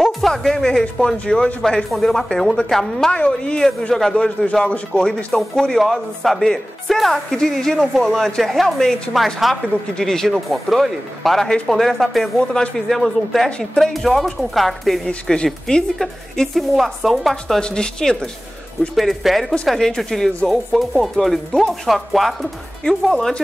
O Flagamer Responde de hoje vai responder uma pergunta que a maioria dos jogadores dos jogos de corrida estão curiosos de saber. Será que dirigir no volante é realmente mais rápido que dirigir no controle? Para responder essa pergunta, nós fizemos um teste em três jogos com características de física e simulação bastante distintas. Os periféricos que a gente utilizou foi o controle DualShock 4 e o volante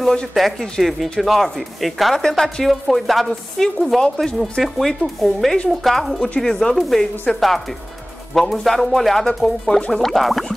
Logitech G29. Em cada tentativa foi dado 5 voltas no circuito com o mesmo carro utilizando o mesmo setup. Vamos dar uma olhada como foram os resultados.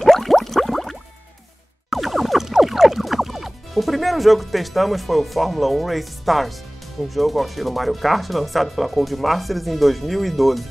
O primeiro jogo que testamos foi o Fórmula 1 Race Stars, um jogo ao estilo Mario Kart lançado pela Codemasters em 2012.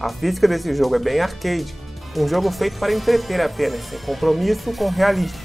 A física desse jogo é bem arcade, um jogo feito para entreter apenas, sem compromisso com realismo.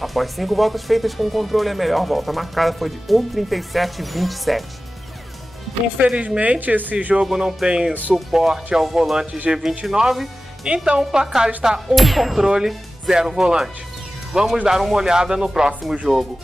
Após cinco voltas feitas com controle, a melhor volta marcada foi de 1:37.27. Infelizmente, esse jogo não tem suporte ao volante G29, então o placar está um controle, zero volante. Vamos dar uma olhada no próximo jogo.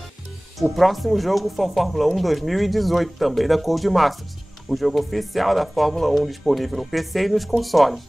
O próximo jogo foi o Fórmula 1 2018, também da Codemasters, o jogo oficial da Fórmula 1 disponível no PC e nos consoles.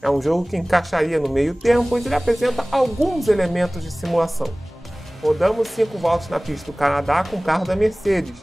É um jogo que encaixaria no meio tempo, pois ele apresenta alguns elementos de simulação. Rodamos 5 voltas na pista do Canadá com o carro da Mercedes.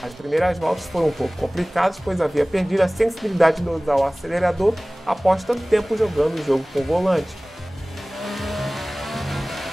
As primeiras voltas foram um pouco complicadas, pois havia perdido a sensibilidade de usar o acelerador após tanto tempo jogando o jogo com o volante.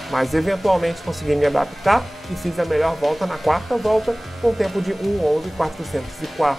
Mas eventualmente consegui me adaptar e fiz a melhor volta na quarta volta com tempo de 1.11.404.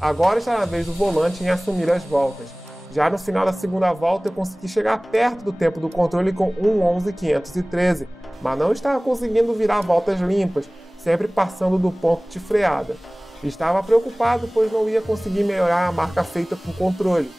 Agora está na vez do volante em assumir as voltas. Já no final da segunda volta eu consegui chegar perto do tempo do controle com 1.11.513, mas não estava conseguindo virar voltas limpas, sempre passando do ponto de freada. Estava preocupado pois não ia conseguir melhorar a marca feita o controle.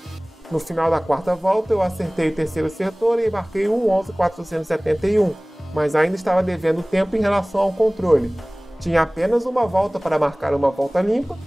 No final da quarta volta eu acertei o terceiro setor e marquei 1.11.471, mas ainda estava devendo tempo em relação ao controle. Tinha apenas uma volta para marcar uma volta limpa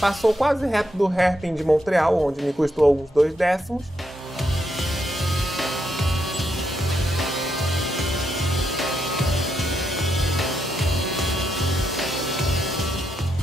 Passou quase reto do hairpin de Montreal, onde me custou alguns dois décimos.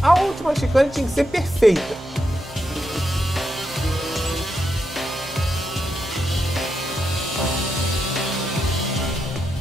A última chicane tinha que ser perfeita.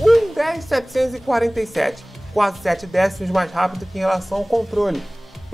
Um 10,747, quase 7 décimos mais rápido que em relação ao controle.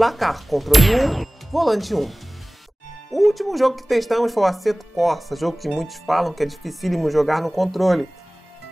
Placar, controle 1, volante 1. O último jogo que testamos foi o Aceto Corsa, jogo que muitos falam que é dificílimo jogar no controle.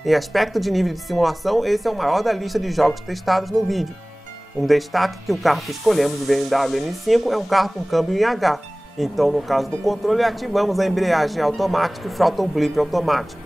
Em aspecto de nível de simulação, esse é o maior da lista de jogos testados no vídeo. Um destaque que o carro que escolhemos, o BMW M5, é um carro com câmbio em H, então no caso do controle ativamos a embreagem automática e o throttle blip automático.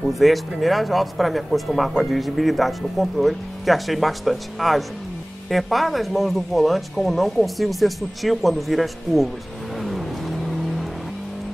Usei as primeiras voltas para me acostumar com a dirigibilidade no controle, que achei bastante ágil. Repara nas mãos do volante como não consigo ser sutil quando viro as curvas.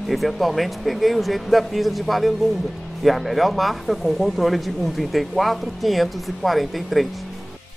Eventualmente peguei o jeito da pista de Valelunga e a melhor marca com controle de 1.34.543.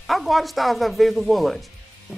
Agora está a vez do volante.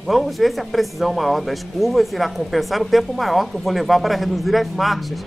Vamos ver se a precisão maior das curvas irá compensar o tempo maior que eu vou levar para reduzir as marchas,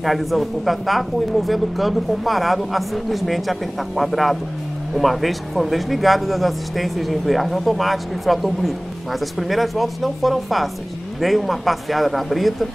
realizando ponta-taco e movendo o câmbio comparado a simplesmente apertar quadrado uma vez que foram desligadas as assistências de embreagem automática e throttle blip. Mas as primeiras voltas não foram fáceis. Dei uma passeada na brita.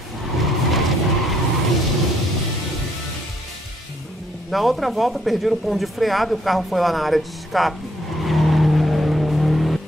Na outra volta perdi o ponto de freada e o carro foi lá na área de escape.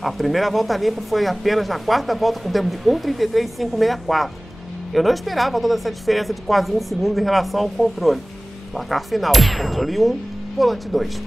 A primeira volta limpa foi apenas na quarta volta com tempo de 1.33.564. Eu não esperava toda essa diferença de quase um segundo em relação ao controle. Placar final, controle 1, volante 2.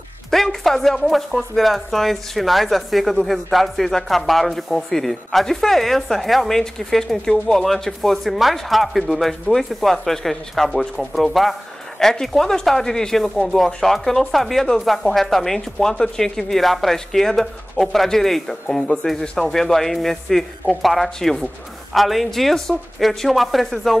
Tenho que fazer algumas considerações finais acerca do resultado que vocês acabaram de conferir. A diferença realmente que fez com que o volante fosse mais rápido nas duas situações que a gente acabou de comprovar é que quando eu estava dirigindo com o DualShock eu não sabia dosar corretamente quanto eu tinha que virar para a esquerda ou para a direita, como vocês estão vendo aí nesse comparativo. Além disso, eu tinha uma precisão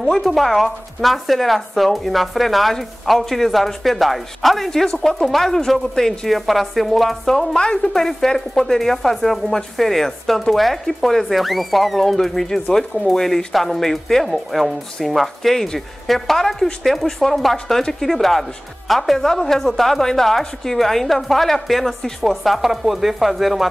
muito maior na aceleração e na frenagem ao utilizar os pedais. Além disso, quanto mais o jogo tendia para simulação, mais o periférico poderia fazer alguma diferença. Tanto é que, por exemplo, no Fórmula 1 2018, como ele está no meio termo, é um sim arcade, repara que os tempos foram bastante equilibrados. Apesar do resultado, ainda acho que ainda vale a pena se esforçar para poder fazer uma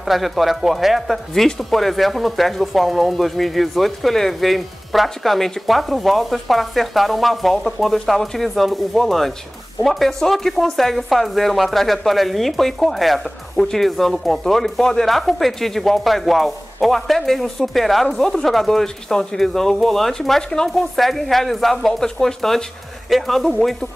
trajetória correta, visto, por exemplo, no teste do Fórmula 1 2018 que eu levei praticamente quatro voltas para acertar uma volta quando eu estava utilizando o volante. Uma pessoa que consegue fazer uma trajetória limpa e correta utilizando o controle poderá competir de igual para igual ou até mesmo superar os outros jogadores que estão utilizando o volante, mas que não conseguem realizar voltas constantes, errando muito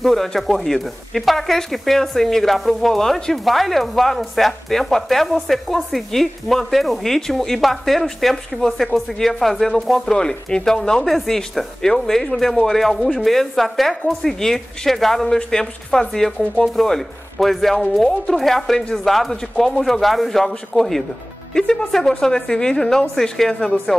durante a corrida. E para aqueles que pensam em migrar para o volante, vai levar um certo tempo até você conseguir manter o ritmo e bater os tempos que você conseguia fazer no controle. Então não desista. Eu mesmo demorei alguns meses até conseguir chegar nos meus tempos que fazia com o controle, pois é um outro reaprendizado de como jogar os jogos de corrida. E se você gostou desse vídeo, não se esqueça do seu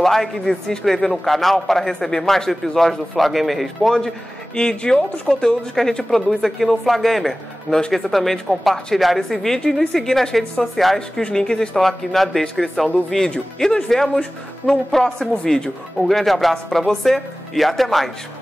like e de se inscrever no canal para receber mais episódios do Flagamer Responde e de outros conteúdos que a gente produz aqui no Flagamer. Não esqueça também de compartilhar esse vídeo e nos seguir nas redes sociais, que os links estão aqui na descrição do vídeo. E nos vemos num próximo vídeo. Um grande abraço para você e até mais!